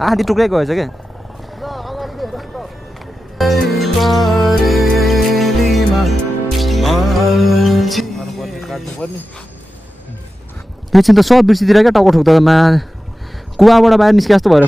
आधी टुक्रै गएछ क्या एकछिन त सब बिर्सिदिएर क्या टाउको ठोक्दा मा कुवाबाट बाहिर निस्के जस्तो भएर।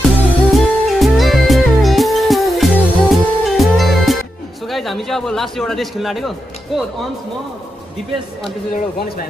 हामी चाहिँ अब लास्ट एउटा देश खेल्न आँटेको। को अन्स म। दिपेश अनि त्यसपछि एउटा गणेश भाइ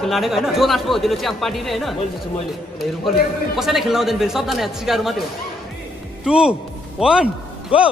खेल्न आँटेको होइन? जो लास्ट भयो त्यसले चाहिँ अब पार्टी नै होइन? मैले मैले। हेरौँ कसले कसैलाई खेल्न आउँदैन फेरि? सबजना सिकाएर मात्रै हो। टु वान गो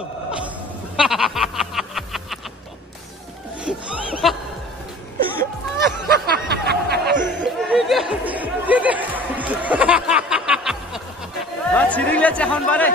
छिरिङले चाहिँ खानु पऱ्यो।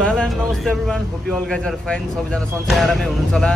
Hello and namaste everyone hope you all guys are fine सबैजना सन्चै आरामै हुनुहुन्छ होला।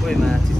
कोही माथि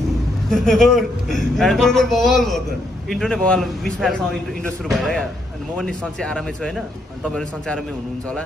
इन्ट्रो नै बवाल मिस फायरसँग इन्ट्रो इन्ट्रो सुरु भएर क्या अनि म पनि सन्चै आरामै छु होइन? अनि तपाईँहरू सन्चै आरामै हुनुहुन्छ होला।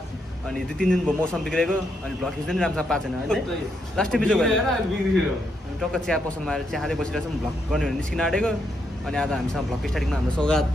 अनि दुई तिन दिन भयो मौसम बिग्रेको। अनि भ्लग खिच्दै नि राम्रोसँग पाएको छैन होइन? लास्टै बिजो भयो। अनि टक्क चिया पसलमा आएर चिया खाँदै बसिरहेको छौँ। भ्लग गर्ने भने निस्किन आँटेको। अनि आज हामीसँग भ्लगको स्टार्टिङमा हाम्रो सौगात।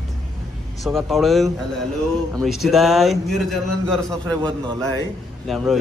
Saugat Paudel hello hello. हाम्रो हिस्ट्री दाई मेरो च्यानल गरेर सब्सक्राइब गर्नु होला है। हाम्रो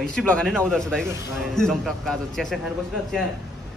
हिस्ट्री हाने नि आउँदो रहेछ दाइको। जमटक्क आज चिया चिया खाएर बसेर चिया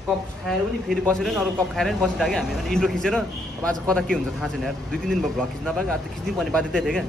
कप खाएर पनि फेरि बसेर नि अरू कप खाएर पनि बसिरहेको हामी। अनि इन्ट्रो खिचेर अब आज कता के हुन्छ थाहा छैन यार। दुई तिन दिन भयो भ्लग खिच्न पाएको आज त खिच्नै पर्ने बाध्यता थियो क्या।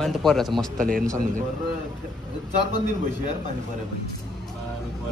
पानी त परिरहेको छ मस्तले हेर्नु सक्नुहुन्छ चार पाँच दिन भइसक्यो यार पानी परे पनि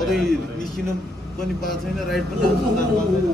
कतै निस्किनु पनि पाएको छैन राइड पनि लाग्छ जानु पाएको छैन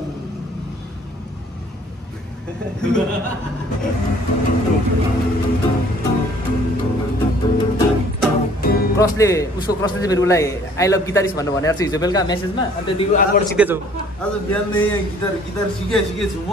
क्रसले उसको क्रसले चाहिँ फेरि उसलाई आई लभ गिटारिस भनेर भनेर चाहिँ हिजो बेलुका मेसेजमा अनि त्यहाँदेखि आजबाट सिक्दैछौ आज बिहानै गिटार गिटार सिके सिकेको छु म।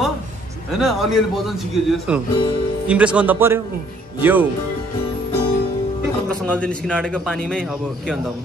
होइन अलिअलि बजाउनु सिकेछु इम्प्रेस गर्नु त पऱ्यो यो। अङ्कसँग चाहिँ निस्किन आँटेको पानीमै अब के अन्त अब?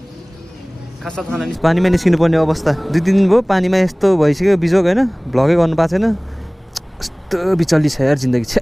खासा खाना निस् पानीमै निस्किनु पर्ने अवस्था। दुई तिन दिन भयो पानीमा यस्तो भइसक्यो बिजोग होइन। भ्लगै गर्नु पाएको छैन। कस्तो बिचल्ली छ यार जिन्दगी छ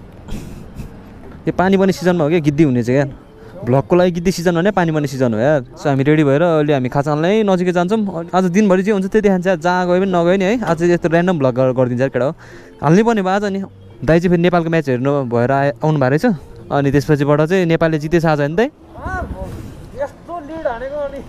यो पानी पर्ने सिजनमा हो क्या गिद्दी हुने चाहिँ यार भ्लगको लागि गिद्दी सिजन भने पानी पर्ने सिजन हो यार। सो हामी रेडी भएर अहिले हामी खाचानलाई नजिकै जान्छौँ। आज दिनभरि जे हुन्छ त्यही देखान्छ यार जहाँ गयो पनि नगयो नि है। आज यस्तो ऱ्यान्डम भ्लग गरिदिन्छ यार केटा हो। हाल्नै पर्ने भयो आज नि। दाइ चाहिँ फेरि नेपालको म्याच हेर्नु भएर आए आउनु भएको रहेछ। अनि त्यसपछिबाट चाहिँ नेपालले जितेछ आज हानेको अनि।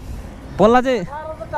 बल्ला चाहिँ त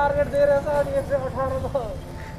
त।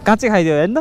काँचै खाइदियो होइन त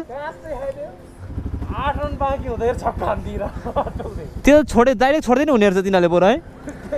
त्यो छोडे डाइरेक्ट छोड्दै नै हुने रहेछ तिनीहरूले बरु है?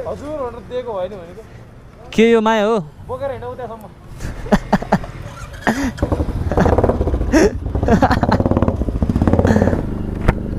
हजुर भनेर दिएको होइन भनेको के यो माया हो? बोकेर हिँड उतासम्म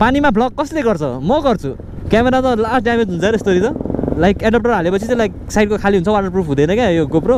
पानीमा भ्लग कसले गर्छ? म गर्छु। क्यामेरा त लास्ट ड्यामेज हुन्छ अरे यस्तरी त। लाइक एडप्टर हालेपछि चाहिँ लाइक साइडको खाली हुन्छ वाटर प्रुफ हुँदैन क्या यो गोप्रो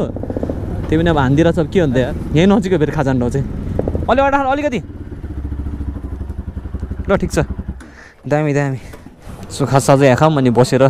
त्यो पनि अब हानिदिरहेको छ के अन्त यार यहीँ नजिकै फेरि खाजान चाहिँ। अलि खानु अलिकति। ल ठिक छ। दामी दामी। सो खासा चाहिँ यहाँ खाऊँ अनि बसेर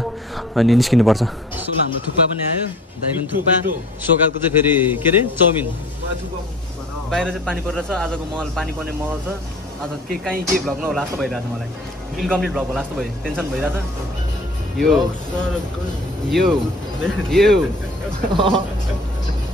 अनि निस्किनुपर्छ। सो हाम्रो थुक्पा पनि आयो। दाइ पनि थुक्पा। सोकालको चाहिँ फेरि के अरे चाउमिन बाहिर चाहिँ पानी परिरहेछ आजको महल पानी पर्ने महल छ। आज के कहीँ के भ्लग नहोला जस्तो भइरहेको छ मलाई। इन्कम्प्लिट भ्लग होला जस्तो भयो। टेन्सन भइरहेको छ यो। यो। यो।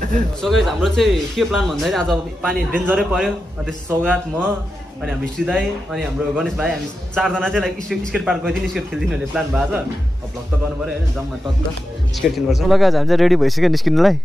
सो गाइस हाम्रो चाहिँ के प्लान भन्दाखेरि आज पानी डेन्जरै पऱ्यो अनि त्यस सौगात म अनि हिस्ट्री दाई अनि हाम्रो गणेश भाइ हामी चारजना चाहिँ लाइक स्केट स्केट पार्क गइदिने स्केट खेलिदिने भन्ने प्लान भएको छ। अब भ्लग त गर्नु पऱ्यो होइन जम्मा टक्क स्केट खेल्नुपर्छ। लगाएर हामी चाहिँ रेडी भइसक्यो निस्किनुलाई।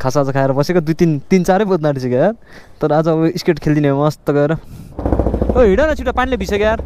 खासा आज खाएर बसेको दुई तिन तिन चारै बोत्न आँटिसक्यो यार। तर आज अब स्केट खेलिदिने हो मस्त गएर। ओ हिँड न छिटो पानीले भिस्यो यार।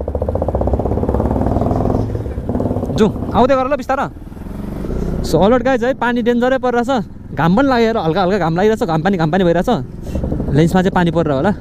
जाउँ आउँदै गर ल बिस्तार। सो अलर्ट गाइज है पानी डेन्जरै परिरहेछ। घाम पनि लागेर हल्का हल्का घाम लागिरहेछ घाम पानी घाम पानी भइरहेछ। लेन्समा चाहिँ पानी परेर होला।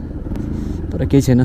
तर केही छैन।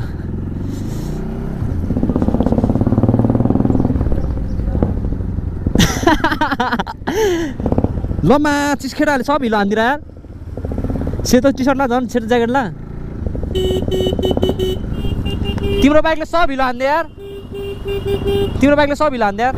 ल मा चिस्केटाहरूले सब हिलो हानिदिएर यार। सेतो टी झन् सेतो ज्याकेट ला तिम्रो बाइकले सब हिलो हानिदियो यार। तिम्रो बाइकले सब हिलो हानिदियो यार।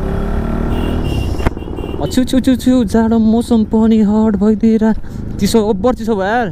छु छु छु छु जाडो मौसम पनि हट भइदिएर चिसो ओभर चिसो भयो यार।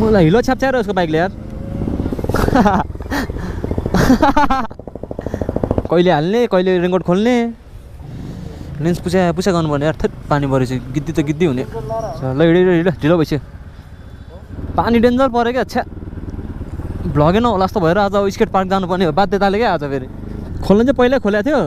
मलाई हिलो छ्याप्छ्याएर उसको बाइकले यार। कहिले हाल्ने कहिले रेनकोट खोल्ने? लेन्स पुछा पुछा गर्नुपर्ने यार थेट पानी परेपछि गिद्दी त गिद्दी हुने। ल हिँड हिँड ढिलो भइसक्यो। पानी डेन्जर पऱ्यो क्या छ्या। भ्लगै नहोला जस्तो भएर आज स्केट पार्क जानुपर्ने हो। बाध्यताले क्या आज फेरि। खोल्नु चाहिँ पहिल्यै खोलेको थियो।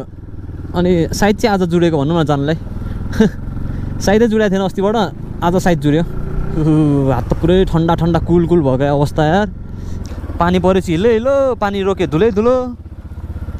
अनि साइड चाहिँ आज जुडेको भनौँ न जानलाई। साइदै जुडेको थिएन अस्तिबाट। आज साइड जुड्यो। हात त पुरै ठन्डा ठन्डा कुल कुल भएको अवस्था यार। पानी परेपछि हिलो हिलो पानी रोक्यो धुलै धुलो।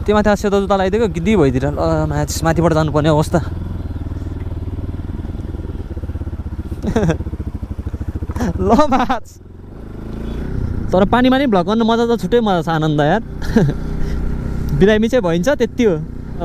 त्यो माथि सेतो जुत्ता लगाइदिएको गिद्दी भइदिएर? ल म्याच माथिबाट जानुपर्ने अवस्था। ल म्याच तर पानीमा नि भ्लग गर्नु मजा त छुट्टै मजा छ आनन्द यार। बिरामी चाहिँ भइन्छ त्यति हो।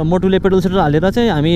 मोटुले पेट्रोल सेट्रोल हालेर चाहिँ हामी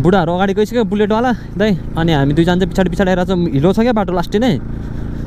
बुढाहरू अगाडि गइसक्यो बुलेटवाला। दाइ अनि हामी दुईजना चाहिँ पछाडि पछाडि आएर चाहिँ हिलो छ क्या बाटो लास्टै नै।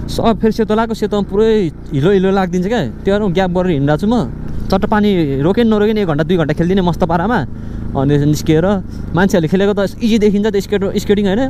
सब फेरि सेतो लगाएको सेतोमा पुरै हिलो हिलो लागिदिन्छ क्या। त्यो ग्याप गरेर हिँडिरहेको छु म। चट्ट पानी रोके नरोके एक घन्टा दुई घन्टा खेलिदिने मस्त पारामा। अनि निस्किएर मान्छेहरूले खेलेको त इजी देखिन्छ त्यो स्केट स्केटिङ होइन।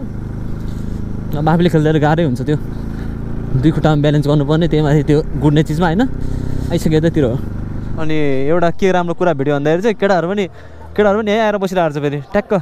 अब आफूले खेल्दा गाह्रै हुन्छ त्यो। दुई खुट्टामा ब्यालेन्स गर्नुपर्ने त्यही माथि त्यो गुड्ने चिजमा होइन। आइसक्यो हो अनि एउटा के राम्रो कुरा भिडियो भन्दाखेरि चाहिँ केटाहरू पनि केटाहरू पनि यहीँ आएर बसिरहेको छ फेरि। ट्याक्क।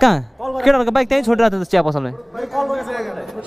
कहाँ? केटाहरूको बाइक त्यहीँ छोडिरहेको त चिया पसलमा।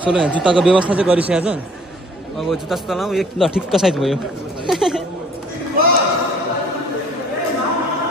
सोलो यहाँ जुत्ताको व्यवस्था चाहिँ गरिसकेको छ अब जुत्ता सुत्ता लाउँ एक ल ठिक्क साइज भयो।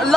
ल।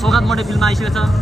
सौगात मोटे फिल्ममा आइसकेको छ।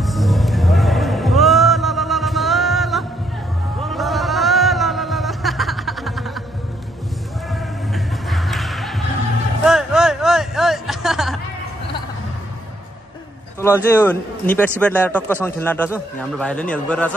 तल चाहिँ यो निपेट सिपेट ल्याएर टक्कसँग खेल्न आँटेको छु। हाम्रो भाइले नि हेल्प गरिरहेछ।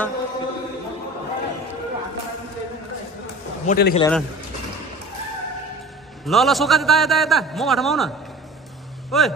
मोटेले खेलेन। ल ल सोका यता यता यता म घाटामा आउ न ओइ।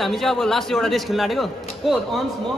गाइज हामी चाहिँ अब लास्ट एउटा रेस खेल्न आँटेको। को अन्स म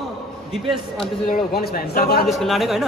दिपेश अनि त्यसपछि एउटा गणेश भाइ। हामी चारजना रेस खेल्न आँटेको होइन?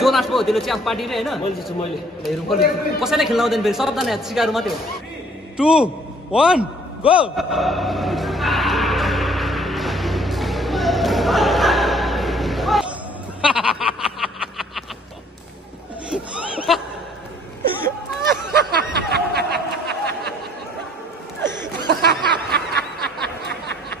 जो लास्ट भयो त्यसले चाहिँ अब पार्टी रे होइन? मैले जित्छु मैले। हेरौँ कसले कसैले खेल्न आउँदैन फेरि सबजना सिकाएर मात्रै हो। टु वान गो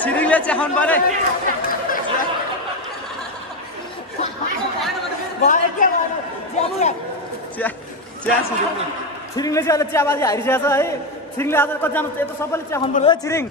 छिरिङले च्याखाउनु पऱ्यो छिरिङले चाहिँ अहिले चियाबाजी हारिसकेको छ है छिरिङले आज कतिजना यता सबैले चिया खानु पर्यो छिरिङ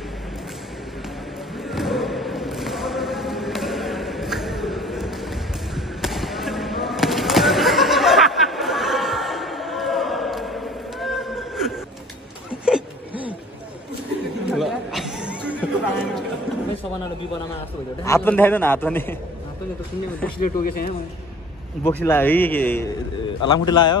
हात पनि देखाइदेऊ न हात पनि हात पनि त सुन्ने बोक्सीले टोकेको छैन मैले बोक्सी लाग्यो है लामुटी लाग्यो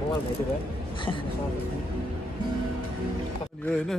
बवाल भइदियो भयो यो होइन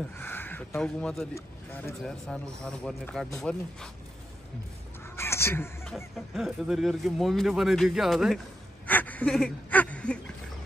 टाउकोमा त गाह्रै छ यार सानो सानो पर्ने काट्नु पर्ने यसरी गरेर के मम्मीले बनाइदियो क्या अझै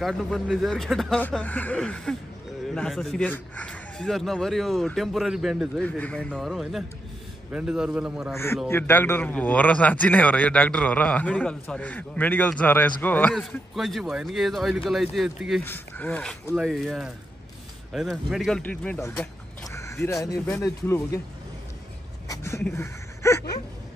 काट्नु पर्ने रहेछ यार केटा सिरियस सिजर नभएर यो टेम्पोररी ब्यान्डेज है फेरि माइन्ड नगरौँ होइन ब्यान्डेज अरू बेला म राम्रै यो डाक्टर हो र साँच्ची नै हो र यो डाक्टर हो र मेडिकल छ र यसको यसको कैँची भएन कि यो चाहिँ अहिलेको लागि चाहिँ यत्तिकै उसलाई यहाँ होइन मेडिकल ट्रिटमेन्ट हल्का दिइरह्यो नि यो ब्यान्डेज ठुलो भयो क्या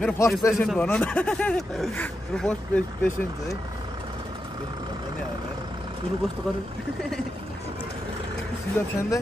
मेरो फर्स्ट पेसेन्ट भनौँ न मेरो फर्स्ट पेसेन्ट है Patient भन्दा नि हाल्यो कस्तो गर्यो सिजर छान्दै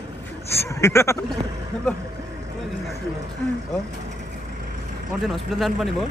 अर्जेन्ट हस्पिटल जानुपर्ने भयो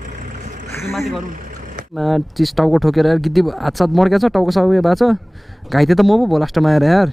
माथि गरौँ चिज टाउको ठोकेर यार गिद्दी हात साथ मर्केको छ टाउको सब उयो भएको छ घाइते त म पो भयो लास्टमा आएर यार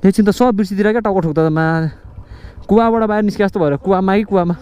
एकछिन त सब बिर्सिदिएर क्या टाउको ठोक्दा मा कुवाबाट बाहिर निस्के जस्तो भएर कुवामा कि कुवामा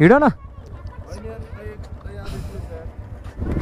हिँड न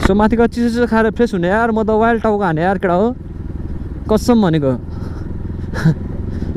सो माथिको चिसो चिसो खाएर फ्रेस हुने यार म त वाइल्ड टाउको हाने यार केटा हो। कसम भनेको।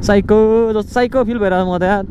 साइको जस्तो साइको फिल भएर म त यार।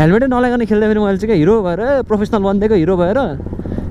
हेलमेटै नलाइकन खेल्दा फेरि मैले चाहिँ हिरो भएर प्रोफेसनल बनिदिएको हिरो भएर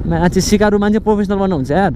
मान्छे सिकारु मान्छे प्रोफेसनल हुन्छ यार।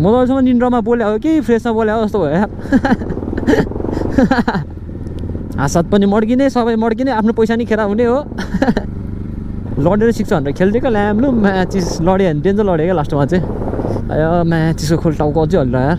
म त अहिलेसम्म निन्द्रामा बोले हो कि फ्रेसमा बोले हो जस्तो भयो यार। हासात पनि मड्किने सबै मड्किने आफ्नो पैसा नि खेर हुने हो। लडेर सिक्छ भनेर खेलिदिएको ल्याम्लु म्याचिस लड्यो भने डेन्जर लड्यो क्या लास्टमा चाहिँ। आयो म्याचिसको खोल टाउको अझै हल्ला यार।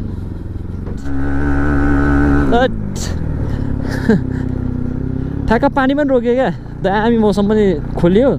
ठ्याक्क पानी पनि रोक्यो क्या। दामी मौसम पनि खोलियो।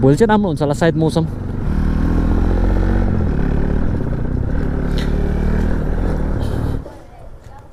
भोलि चाहिँ राम्रो हुन्छ होला सायद मौसम।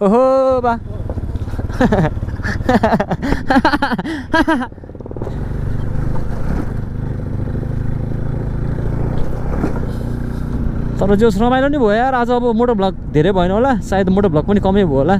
ओहो बा। तर जो रमाइलो नि भयो यार आज अब मोटो भ्लग धेरै भएन होला। सायद मोटो भ्लग पनि कमै भयो होला।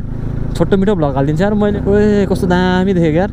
छोटो मिठो भ्लग हालिदिन्छ यार मैले। ओए कस्तो दामी देखेको यार।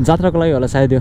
जात्राको लागि होला सायद यो।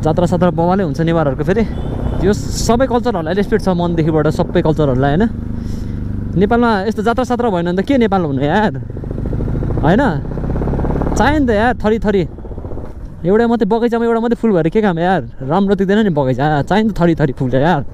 जात्रा सात्रा बवालै हुन्छ नेवारहरूको फेरि। यो सबै कल्चरहरूलाई रेस्पेक्ट छ मनदेखिबाट सबै कल्चरहरूलाई होइन? नेपालमा यस्तो जात्रा सात्रा भएन भने त के नेपाल हुनु यार? होइन? चाहियो नि त यार थरी थरी। एउटा मात्रै बगैँचामा एउटा मात्रै फुल भएर के काम यार? राम्रो देख्दैन नि बगैँचा। चाहियो नि त थरी थरी फुल यार।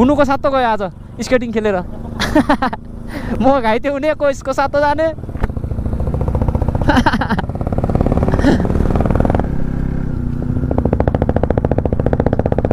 बुनुको सातो गयो आज स्केटिङ खेलेर। म घाइते हुने कोइसको सातो जाने?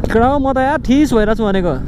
केटा हो, म त यार ठिस भइरहेको छु भनेको।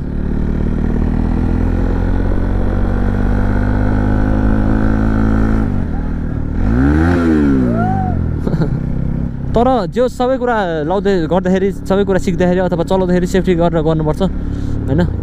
तर जो सबै कुरा लाउँदै गर्दाखेरि सबै कुरा सिक्दाखेरि अथवा चलाउँदाखेरि सेफ्टी गरेर गर्नुपर्छ होइन?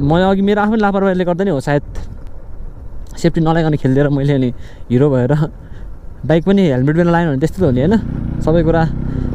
मैले अघि मेरो आफ्नै लापरवाहीले गर्दा नै हो सायद सेफ्टी नलाइकन खेलिदिएर मैले अनि हिरो भएर बाइक पनि हेलमेट बिना लगाएन भने त्यस्तो त हो नि होइन? सबै कुरा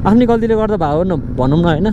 आफ्नै गल्तीले गर्दा भयो न भनौँ न होइन?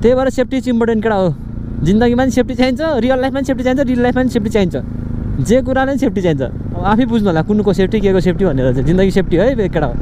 त्यही भएर सेफ्टी इज इम्पोर्टेन्ट केटा हो? जिन्दगीमा पनि सेफ्टी चाहिन्छ रियल लाइफमा पनि सेफ्टी चाहिन्छ रियल लाइफमा पनि सेफ्टी चाहिन्छ। जे कुराले पनि सेफ्टी चाहिन्छ। अब आफै बुझ्नु होला कुनको सेफ्टी के को सेफ्टी भनेर चाहिँ। जिन्दगी सेफ्टी है केटा हो?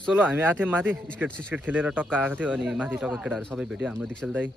सोलो हामी आएको थियौँ माथि स्केट सिस्केट खेलेर टक्क आएको थियो अनि माथि टक्क केटाहरू सबै भेट्यो हाम्रो दिक्सेल दाई।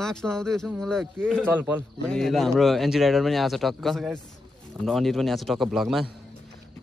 मास्क मलाई के? चल पल। अनि ल हाम्रो एनजी राइडर पनि आएको छ टक्क। हाम्रो अनिर पनि आएको छ टक्क भ्लगमा।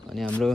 अनि हाम्रो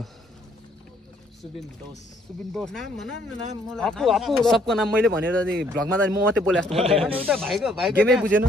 सबको नाम मैले भनेर अनि भ्लगमा त म मात्रै बोले जस्तो अनि भयो उता भाइको भाइको गेमै बुझेन।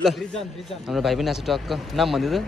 ल। हाम्रो भाइ पनि आएको छ टक्क। नाम भनिदिनु।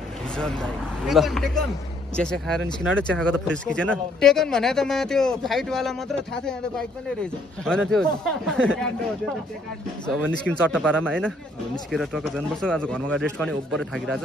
ल टेकन टेकन चिया खाएर निस्किन आँट्यो चिया खाएको त फ्रेस खिचेन टेकन भने त मा त्यो फाइटवाला मात्र थाहा थियो यहाँ त बाइक पनि रहेछ। होइन त्यो। अब निस्किनु चट्टा पारामा होइन? अब निस्केर टक्क जानुपर्छ आज घरमा गएर रेस्ट गर्ने ओभरै थाकिरहेछ।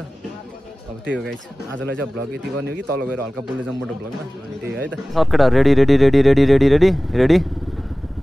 अब त्यही हो गाइस आजलाई चाहिँ भ्लग यति गर्ने हो कि तल गएर हल्का बोल्दै जाउँ मोटो भ्लगमा। अनि त्यही है त। सब केटाहरू ready ready ready ready ready ready ready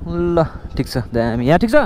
ल ठिक छ दामी यहाँ ठिक छ?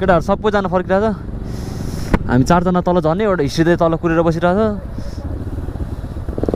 केटाहरू सबैजना फर्किरहेछ। हामी चारजना तल झन् एउटा हिस्ट्री तल कुरेर बसिरहेछ।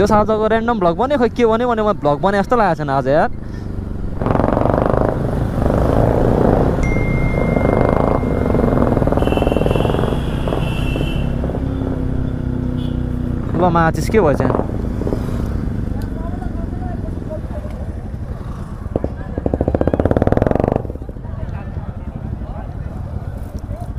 जो आजको ऱ्यान्डम भ्लग बन्यो खोइ के भन्यो भने म भ्लग बने जस्तो लागेको छैन आज यार। ल माचिस के भएछ